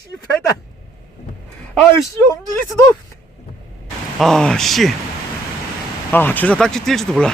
씨 배달. 아씨 움직일 수도 없네. 아씨. 아 주차 딱지 뛸지도 몰라.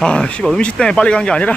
아 씨발 음식 때문에 빨리 간 게 아니라.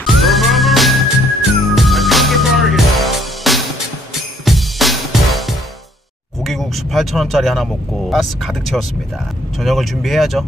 고기국수 8,000원짜리 하나 먹고 가스 가득 채웠습니다. 저녁을 준비해야죠.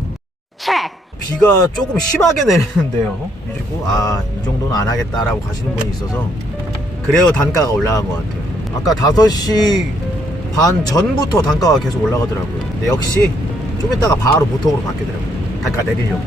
비가 조금 심하게 내리는데요. 그리고 아이 정도는 안 하겠다라고 가시는 분이 있어서 그래요 단가가 올라간 것 같아요 아까 5시 반 전부터 단가가 계속 올라가더라고요. 근데 역시 좀 이따가 바로 보통으로 바뀌더라고요. 단가 내리려고.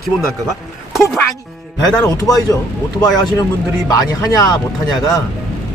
기본 단가가? 쿠팡이! 배달은 오토바이죠. 오토바이 하시는 분들이 많이 하냐 못하냐가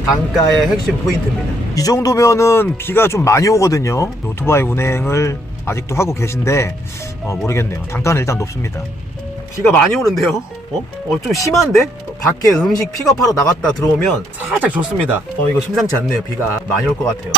단가의 핵심 포인트입니다. 이 정도면은 비가 좀 많이 오거든요. 오토바이 운행을 아직도 하고 계신데 어, 모르겠네요. 단가는 일단 높습니다. 비가 많이 오는데요? 어? 어, 좀 심한데? 밖에 음식 픽업하러 나갔다 들어오면 살짝 좋습니다. 어, 이거 심상치 않네요. 비가 많이 올 것 같아요.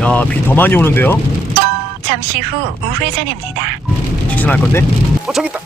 야, 비 더 많이 오는데요? 잠시 후 우회전입니다. 직진할 건데? 어, 저기 있다!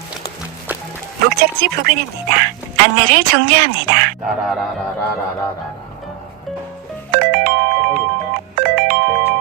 목적지 부근입니다. 안내를 종료합니다. 라라라라라라라라.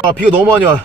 아, 비가 너무 많이 와.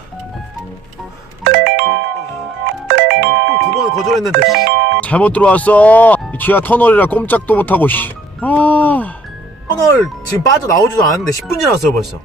두 번 거절했는데, 씨. 잘못 들어왔어. 이 지하 터널이라 꼼짝도 못하고, 씨. 아. 터널 지금 빠져나오지도 않았는데 10분 지났어요, 벌써.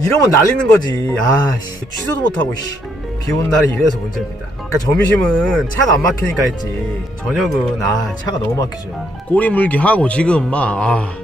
이러면 날리는 거지. 아, 씨. 취소도 못하고, 씨. 비 온 날이 이래서 문제입니다. 아까 점심은 차가 안 막히니까 했지. 저녁은, 아, 차가 너무 막히죠. 꼬리 물기 하고 지금 막, 아.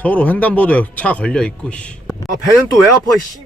서로 횡단보도에 차 걸려 있고, 씨. 아, 배는 또 왜 아파, 씨.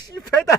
씨, 배달.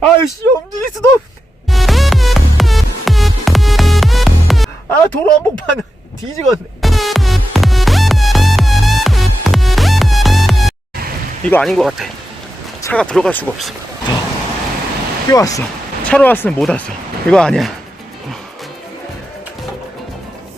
아이씨, 움직일 수도 없 아, 도로 한복판 뒤지겠네. 이거 아닌 것 같아. 차가 들어갈 수가 없어. 저, 뛰어왔어. 차로 왔으면 못 왔어. 이거 아니야.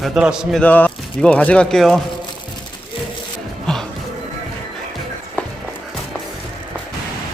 배달 왔습니다. 이거 가져갈게요.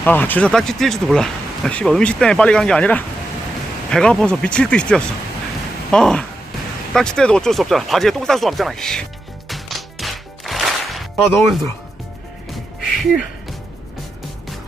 아, 주차 딱지 뛸지도 몰라. 아, 씨발, 음식 때문에 빨리 간 게 아니라 배가 아파서 미칠 듯이 뛰었어. 아, 딱지 떼도 어쩔 수 없잖아. 바지에 똥 쌀 수 없잖아. 씨. 아, 너무 힘들어. 히.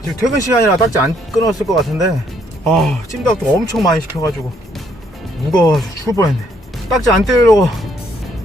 지금 퇴근 시간이라 딱지 안 끊었을 것 같은데, 아, 찜닭도 엄청 많이 시켜가지고 무거워가지고 죽을 뻔했네. 딱지 안 떼려고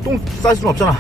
똥 쌀 수는 없잖아.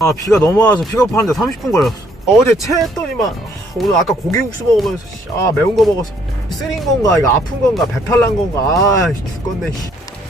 아, 비가 넘어와서 픽업하는데 30분 걸렸어. 어제 체했더니만 아, 오늘 아까 고기국수 먹으면서 씨, 아 매운 거 먹어서 쓰린 건가 이거 아픈 건가 배탈 난 건가 아 씨, 죽겠네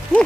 씨. 후.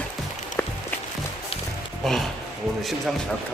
아, 오늘 심상치 않다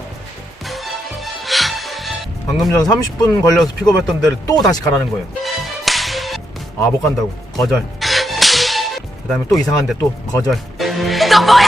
방금 전 30분 걸려서 픽업했던 데를 또 다시 가라는 거예요 아 못 간다고 거절 그 다음에 또 이상한 데 또 거절 너 뭐야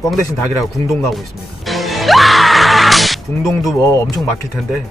꽝 대신 닭이라고 궁동 가고 있습니다 궁동도 뭐 엄청 막힐 텐데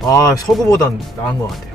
아 서구보단 나은 것 같아요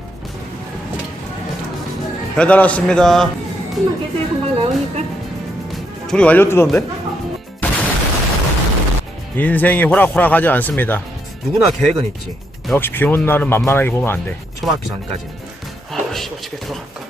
배달 왔습니다 조금만 계세요. 금방 나오니까. 조리 완료 뜨던데? 인생이 호락호락하지 않습니다. 누구나 계획은 있지. 역시 비 오는 날은 만만하게 보면 안 돼. 처맞기 전까지는. 아 씨발 집에 들어갈까?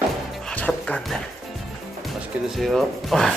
아 잠깐네 맛있게 드세요. 아.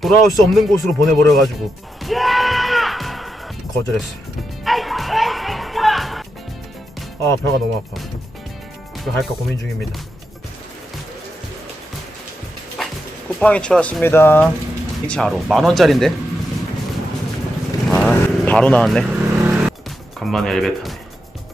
돌아올 수 없는 곳으로 보내버려가지고. 거절했어요 아 배가 너무 아파. 이거 할까 고민 중입니다 쿠팡이 치웠습니다. 이차로 만원짜리인데? 아 바로 나왔네. 간만에 엘베 타네.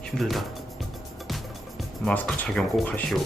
힘들다. 마스크 착용 꼭 하시오.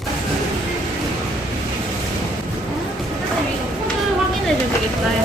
코드 확인해 주시겠어요?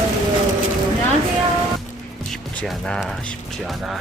안녕하세요. 쉽지 않아 쉽지 않아.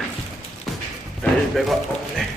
엘베가 없네.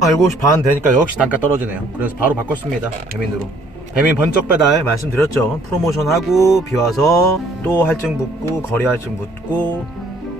7시 반 되니까 역시 단가 떨어지네요. 그래서 바로 바꿨습니다. 배민으로 배민 번쩍 배달 말씀드렸죠. 프로모션하고 비와서 또 할증 붙고 거리 할증 붙고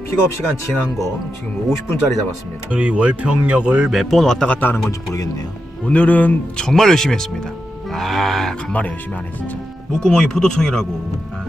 픽업 시간 지난 거 지금 50분짜리 잡았습니다. 이 월평역을 몇 번 왔다 갔다 하는 건지 모르겠네요. 오늘은 정말 열심히 했습니다. 아 간만에 열심히 하네 진짜. 목구멍이 포도청이라고. 아.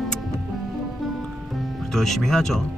그래도 열심히 해야죠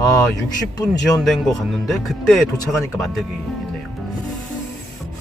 아 60분 지연된 거 같는데 그때 도착하니까 만들기 있네요.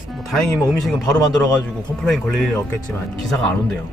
뭐 다행히 뭐 음식은 바로 만들어가지고 컴플레인 걸릴 일 없겠지만 기사가 안 온대요.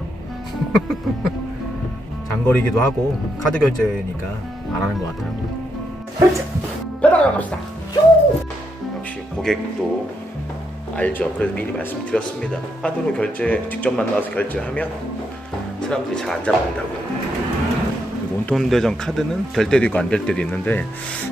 장거리기도 하고 카드 결제니까 안 하는 것 같더라고요. 배달하러 갑시다. 역시 고객도 알죠. 그래서 미리 말씀드렸습니다. 카드로 결제 직접 만나서 결제하면 사람들이 잘 안 잡는다고 그리고 온톤대전 카드는 될 때도 있고 안 될 때도 있는데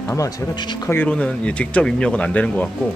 아마 제가 추측하기로는 이 직접 입력은 안 되는 것 같고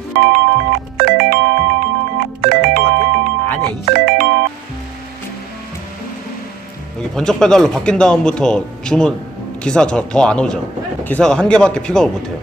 이씨 여기 번쩍 배달로 바뀐 다음부터 주문 기사 저더안 오죠 기사가 한 개밖에 픽업을 못해요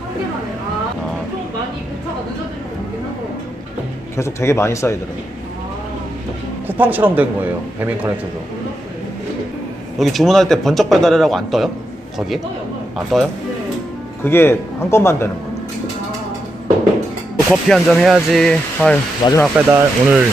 한 개만에. 아, 아. 좀 많이 배차가 늦어지는 것 같긴 하더라고요. 계속 되게 많이 쌓이더라고요 아, 쿠팡처럼 된 거예요 배민 커넥터도 여기 주문할 때 번쩍 배달이라고 안 떠요? 떠요. 안 떠요? 네. 그게 한 건만 되는 거예요. 아, 커피 한 잔 해야지. 아유 마지막 배달. 오늘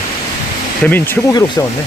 배민 최고 기록 세웠네.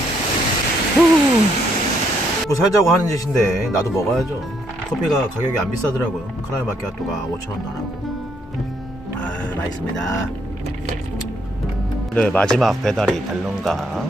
뭐 살자고 하는 짓인데 나도 먹어야죠. 커피가 가격이 안 비싸더라고요. 카라멜 마키아토가 5천원도 안 하고. 아 맛있습니다. 네 마지막 배달이 달런가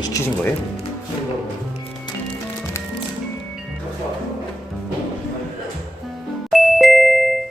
여기 시키신 거예요?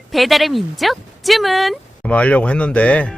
배달의 민족 주문. 그만하려고 했는데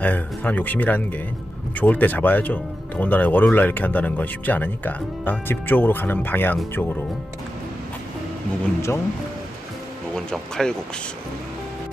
에휴 사람 욕심이라는 게 좋을 때 잡아야죠 더군다나 월요일날 이렇게 한다는 건 쉽지 않으니까 아, 집 쪽으로 가는 방향 쪽으로 묵은정 묵은정 칼국수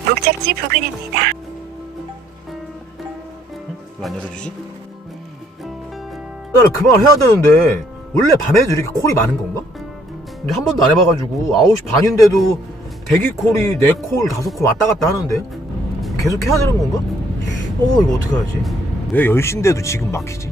목적지 부근입니다. 왜안 열어주지? 나를 그 말을 해야 되는데 원래 밤에도 이렇게 콜이 많은 건가? 근데 한 번도 안 해봐가지고 9시 반인데도 대기 콜이 4콜, 5콜 왔다 갔다 하는데 계속 해야 되는 건가? 어 이거 어떻게 하지? 왜 10시인데도 지금 막히지?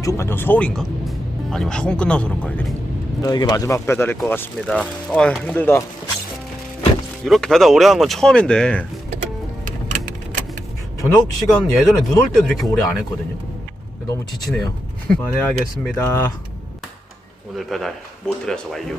이쪽 완전 서울인가? 아니면 학원 끝나서 그런가 애들이? 자 이게 마지막 배달일 것 같습니다 아 힘들다 이렇게 배달 오래 한 건 처음인데 저녁 시간 예전에 눈 올 때도 이렇게 오래 안 했거든요. 너무 지치네요. 그만해야겠습니다. 오늘 배달 모텔에서 완료.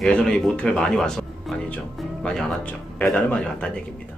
예전에 이 모텔 많이 왔어? 아니죠. 많이 안 왔죠. 배달을 많이 왔다는 얘기입니다.